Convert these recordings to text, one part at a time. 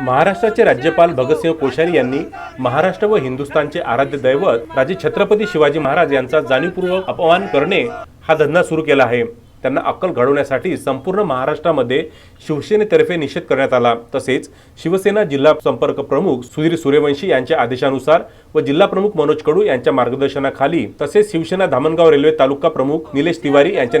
महाराष्ट्राचे राज्यपाल भगतसिंह कोश्यारी यांनी महाराष्ट्र व हिंदुस्थानचे आराध्य दैवत राजे छत्रपती शिवाजी महाराज यांचा जाणीवपूर्वक अपमान करणे हा धंदा सुरू केला आहे. त्यांना अक्कल घडवण्यासाठी संपूर्ण महाराष्ट्रामध्ये शिवसेनेतर्फे निषेध करण्यात आला. तसेच शिवसेना जिल्हा संपर्क प्रमुख सुधीर सूर्यवंशी यांच्या आदेशानुसार व जिल्हा प्रमुख मनोज कडू यांच्या मार्गदर्शनाखाली तसेच शिवसेना धामणगाव रेल्वे तालुका प्रमुख निलेश तिवारी यांच्या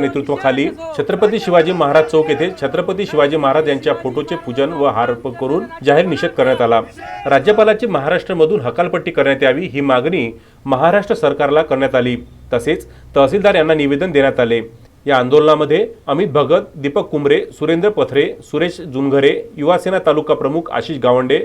नेतृत्वाखाली छत्रपती शिवाजी महाराज चौक येथे छत्रपती शिवाजी महाराज यांच्या फोटोचे पूजन व हार अर्पण करून जाहीर निषेध करण्यात आला. राज्यपालाची महाराष्ट्रामधून हकालपट्टी करण्यात यावी ही मागणी महाराष्ट्र सरकारला करण्यात आली. तसेच तहसीलदार यांना निवेदन देण्यात आले. या आंदोलनामध्ये अमित भगत दीपक कुंबरे सुरेंद्र पथरे सुरेश जुनघरे युवासेना तालुका प्रमुख आशिष गावंडे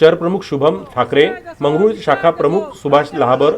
शहर प्रमुख शुभम ठाकरे मंगरूळ शाखा प्रमुख सुभाष लहाबर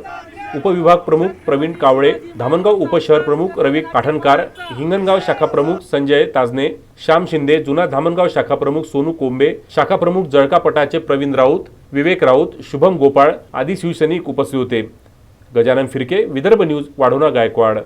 उपविभाग प्रमुख प्रवीण कावळे धामणगाव उपशहर प्रमुख रवी काठणकार हिंगणगाव शाखा प्रमुख संजय ताजने श्याम शिंदे जुना धामणगाव शाखा प्रमुख सोनू कोंबे शाखा प्रमुख जळकापटाचे प्रवीण राऊत विवेक राऊत शुभम गोपाळ आदी शिवसैनिक उपस्थित होते. गजानन फिरके विदर्भ न्यूज वाढोणा गायकवाड.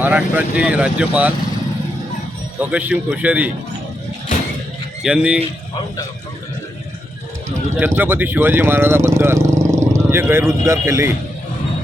महाराष्ट्राचे राज्यपाल भगतसिंग कोश्यारी यांनी छत्रपती शिवाजी महाराजाबद्दल जे गैररोजगार केले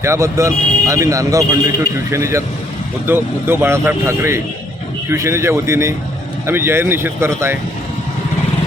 त्याबद्दल आम्ही नांदगाव खंडेश्वर शिवसेनेच्या उद्धव उद्धव बाळासाहेब ठाकरे शिवसेनेच्या वतीने आम्ही जाहीर निषेध करत आहे.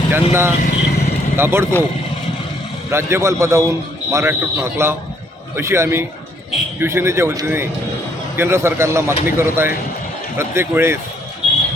त्यांना ताबडतोब राज्यपाल पदावरून महाराष्ट्रातून हकलाव अशी आम्ही शिवसेनेच्या वतीने केंद्र सरकारला मागणी करत आहे. प्रत्येक वेळेस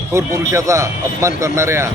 थोर पुरुषाचा अपमान करणाऱ्या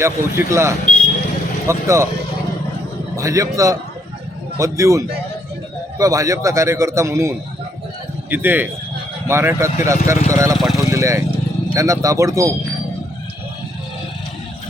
या कौशिकला फक्त भाजपचा पद देऊन किंवा भाजपचा कार्यकर्ता म्हणून इथे महाराष्ट्रात ते राजकारण करायला पाठवलेले आहे. त्यांना ताबडतोब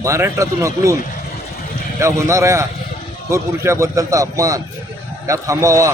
महाराष्ट्रातून हकलून त्या होणाऱ्या थोर पुरुषाबद्दलचा अपमान त्या थांबावा.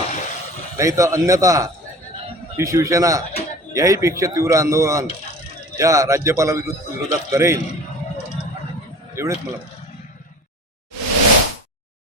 नाही तर अन्यथा ही शिवसेना याहीपेक्षा तीव्र आंदोलन या राज्यपालाविरुद्ध विरोधात करेल एवढेच मला